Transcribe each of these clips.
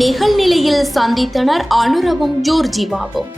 நிகழ்நிலையில் சந்தித்தனர் அனுரவும் ஜோர்ஜிவாவும்.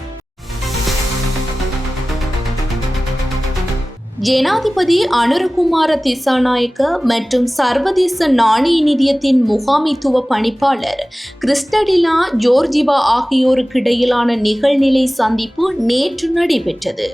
ஜனாதிபதி அனுரகுமார திசாநாயக்க மற்றும் சர்வதேச நாணய நிதியத்தின் முகாமைத்துவ பணிப்பாளர் கிறிஸ்டடிலா ஜோர்ஜிவா ஆகியோருக்கிடையிலான நிகழ்நிலை சந்திப்பு நேற்று நடைபெற்றது.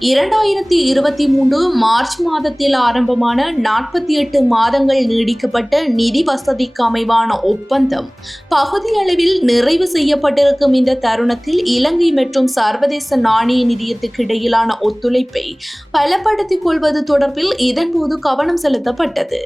இரண்டாயிரத்தி இருபத்தி மூன்று மார்ச் மாதத்தில் ஆரம்பமான நாற்பத்தி எட்டு மாதங்கள் நீடிக்கப்பட்ட நிதி வசதிக்கு அமைவான ஒப்பந்தம் பகுதியளவில் நிறைவு செய்யப்பட்டிருக்கும் இந்த தருணத்தில் இலங்கை மற்றும் சர்வதேச நாணய நிதியத்துக்கு இடையிலான ஒத்துழைப்பை பலப்படுத்திக் கொள்வது தொடர்பில் இதன்போது கவனம் செலுத்தப்பட்டது.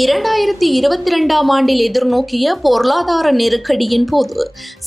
இரண்டாயிரத்தி இருபத்தி ரெண்டாம் ஆண்டில் எதிர்நோக்கிய பொருளாதார நெருக்கடியின் போது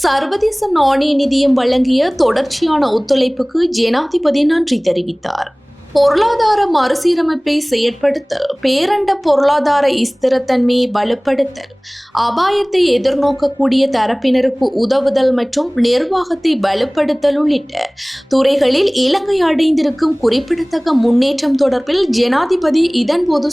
சர்வதேச நாணய நிதியம் வழங்கிய தொடர்ச்சியான ஒத்துழைப்புக்கு ஜனாதிபதி நன்றி தெரிவித்தார். பொருளாதார மறுசீரமைப்பை செயற்படுத்தல் பேரண்ட பொருளாதார ஸ்திரத்தன்மையை வலுப்படுத்தல் அபாயத்தை எதிர்நோக்கக்கூடிய தரப்பினருக்கு உதவுதல் மற்றும் நிர்வாகத்தை வலுப்படுத்தல் உள்ளிட்ட துறைகளில் இலங்கை அடைந்திருக்கும் குறிப்பிடத்தக்க முன்னேற்றம் தொடர்பில் ஜனாதிபதி இதன்போது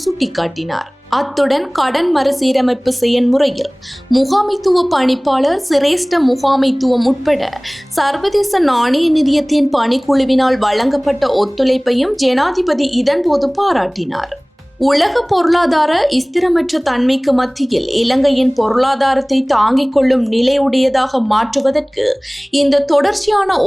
சுட்டிக்காட்டினார். அத்துடன் கடன் மறுசீரமைப்பு செயன்முறையில் முகாமைத்துவ பணிப்பாளர் சிரேஷ்ட முகாமைத்துவம் உட்பட சர்வதேச நாணய நிதியத்தின் பணிக்குழுவினால் வழங்கப்பட்ட ஒத்துழைப்பையும் ஜனாதிபதி இதன்போது பாராட்டினார். உலக பொருளாதார ஸ்திரமற்ற தன்மைக்கு மத்தியில் இலங்கையின் பொருளாதாரத்தை தாங்கிக் கொள்ளும் நிலையுடையதாக மாற்றுவதற்கு இந்த தொடர்ச்சியான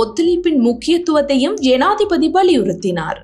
ஒத்துழைப்பின் முக்கியத்துவத்தையும் ஜனாதிபதி வலியுறுத்தினார்.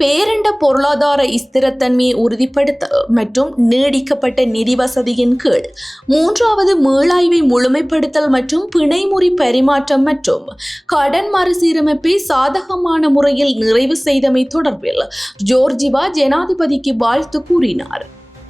பேரண்ட பொருளாதார ஸ்திரத்தன்மையை உறுதிப்படுத்த மற்றும் நீடிக்கப்பட்ட நிதி வசதியின் கீழ் மூன்றாவது மீளாய்வை முழுமைப்படுத்தல் மற்றும் பிணைமுறி பரிமாற்றம் மற்றும் கடன் மறுசீரமைப்பை சாதகமான முறையில் நிறைவு செய்தமை தொடர்பில் ஜோர்ஜிவா ஜனாதிபதிக்கு வாழ்த்து கூறினார்.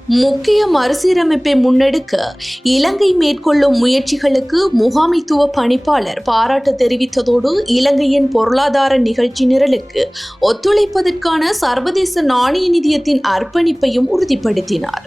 முக்கிய மறுசீரமைப்பை முன்னெடுக்க இலங்கை மேற்கொள்ளும் முயற்சிகளுக்கு முகாமைத்துவ பணிப்பாளர் பாராட்டு தெரிவித்ததோடு இலங்கையின் பொருளாதார நிகழ்ச்சி நிரலுக்கு ஒத்துழைப்பதற்கான சர்வதேச நாணய நிதியத்தின் அர்ப்பணிப்பையும் உறுதிப்படுத்தினார்.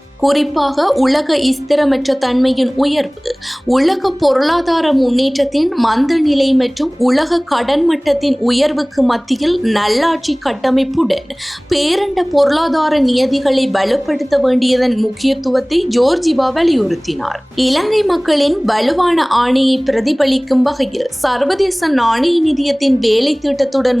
குறிப்பாக உலக ஸ்திரமற்ற தன்மையின் உயர்வு உலக பொருளாதார முன்னேற்றத்தின் மந்த நிலை மற்றும் உலக கடன் மட்டத்தின் உயர்வுக்கு மத்தியில் நல்லாட்சி கட்டமைப்புடன் பேரண்ட பொருளாதார நியதிகளை பலப்படுத்த வேண்டியதன் முக்கியத்துவத்தை ஜோர்ஜிவா வலியுறுத்தினார். இலங்கை மக்களின் வலுவான ஆணையை பிரதிபலிக்கும் வகையில் சர்வதேச நாணய நிதியத்தின் வேலை திட்டத்துடன்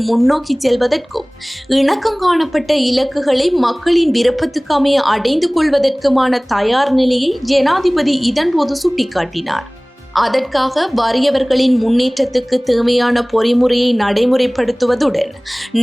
முன்னோக்கி செல்வதற்கும் இணக்கம் காணப்பட்ட இலக்குகளை மக்களின் விருப்பத்துக்கு அமைய அடைந்து கொள்வதற்கு அதற்குமான தயார் நிலையை ஜனாதிபதி இதன்போது சுட்டிக்காட்டினார். அதற்காக வறியவர்களின் முன்னேற்றத்துக்கு தேவையான பொறிமுறையை நடைமுறைப்படுத்துவதுடன்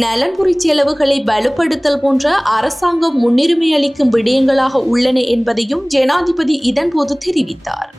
நலன்புரி செலவுகளை வலுப்படுத்தல் போன்ற அரசாங்கம் முன்னுரிமை அளிக்கும் விடயங்களாக உள்ளன என்பதையும் ஜனாதிபதி இதன்போது தெரிவித்தார்.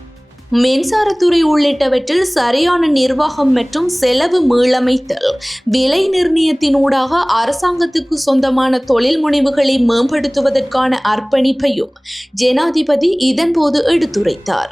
மின்சாரத்துறை உள்ளிட்டவற்றில் சரியான நிர்வாகம் மற்றும் செலவு மீளமைத்தல். விலை நிர்ணயத்தினூடாக அரசாங்கத்துக்கு சொந்தமான தொழில் முனைவுகளை மேம்படுத்துவதற்கான அர்ப்பணிப்பையும் ஜனாதிபதி இதன்போது எடுத்துரைத்தார்.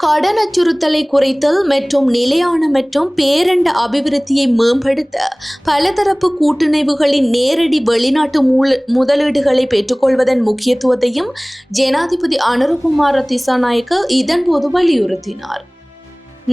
கடன் அச்சுறுத்தலை குறைத்தல் மற்றும் நிலையான மற்றும் பேரண்ட அபிவிருத்தியை மேம்படுத்த பலதரப்பு கூட்டுணைவுகளின் நேரடி வெளிநாட்டு மூல முதலீடுகளை பெற்றுக்கொள்வதன் முக்கியத்துவத்தையும் ஜனாதிபதி அனுரகுமார திசாநாயக்க இதன்போது வலியுறுத்தினார்.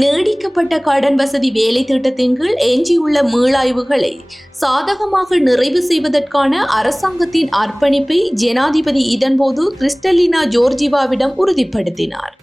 நீடிக்கப்பட்ட கடன் வசதி வேலை திட்டத்தின் கீழ் எஞ்சியுள்ள மீளாய்வுகளை சாதகமாக நிறைவு செய்வதற்கான அரசாங்கத்தின் அர்ப்பணிப்பை ஜனாதிபதி இதன்போது கிறிஸ்டலினா ஜோர்ஜிவாவிடம் உறுதிப்படுத்தினார்.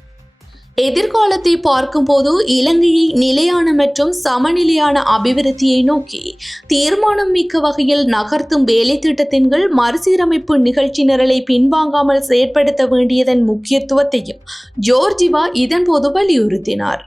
எதிர்காலத்தை பார்க்கும்போது இலங்கையை நிலையான மற்றும் சமநிலையான அபிவிருத்தியை நோக்கி தீர்மானம் மிக்க வகையில் நகர்த்தும் வேலை திட்டத்தின் கீழ் மறுசீரமைப்பு நிகழ்ச்சி நிரலை பின்வாங்காமல் செயற்படுத்த வேண்டியதன் முக்கியத்துவத்தையும் ஜோர்ஜிவா இதன்போது வலியுறுத்தினார்.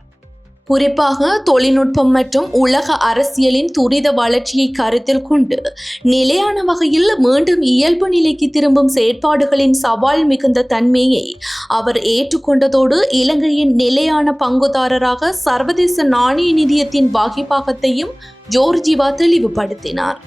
குறிப்பாக தொழில்நுட்பம் மற்றும் உலக அரசியலின் துரித வளர்ச்சியை கருத்தில் கொண்டு நிலையான வகையில் மீண்டும் இயல்பு நிலைக்கு திரும்பும் செயற்பாடுகளின் சவால் மிகுந்த தன்மையை அவர் ஏற்றுக்கொண்டதோடு இலங்கையின் நிலையான பங்குதாரராக சர்வதேச நாணய நிதியத்தின் வாகிபாகத்தையும் ஜோர்ஜிவா தெளிவுபடுத்தினார்.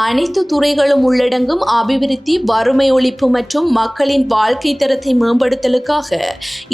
அனைத்து துறைகளும் உள்ளடங்கும் அபிவிருத்தி வறுமை ஒழிப்பு மற்றும் மக்களின் வாழ்க்கை தரத்தை மேம்படுத்தலுக்காக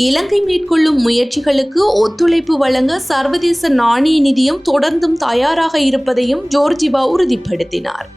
இலங்கை மேற்கொள்ளும் முயற்சிகளுக்கு ஒத்துழைப்பு வழங்க சர்வதேச நாணய நிதியம் தொடர்ந்தும் தயாராக இருப்பதையும் ஜோர்ஜிவா உறுதிப்படுத்தினார்.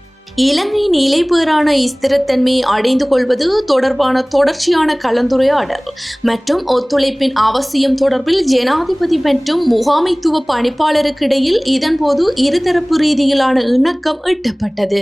இலங்கையின் இலைபேறான ஸ்திரத்தன்மையை அடைந்து கொள்வது தொடர்பான தொடர்ச்சியான கலந்துரையாடல் மற்றும் ஒத்துழைப்பின் அவசியம் தொடர்பில் ஜனாதிபதி மற்றும் முகாமைத்துவ பணிப்பாளருக்கிடையில் இதன்போது இருதரப்பு ரீதியிலான இணக்கம் எட்டப்பட்டது.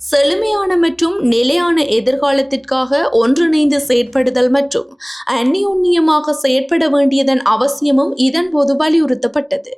செழுமையான மற்றும் நிலையான எதிர்காலத்திற்காக ஒன்றிணைந்து செயற்படுதல் மற்றும் அந்நியோன்யமாக செயற்பட வேண்டியதன் அவசியமும் இதன்போது வலியுறுத்தப்பட்டது.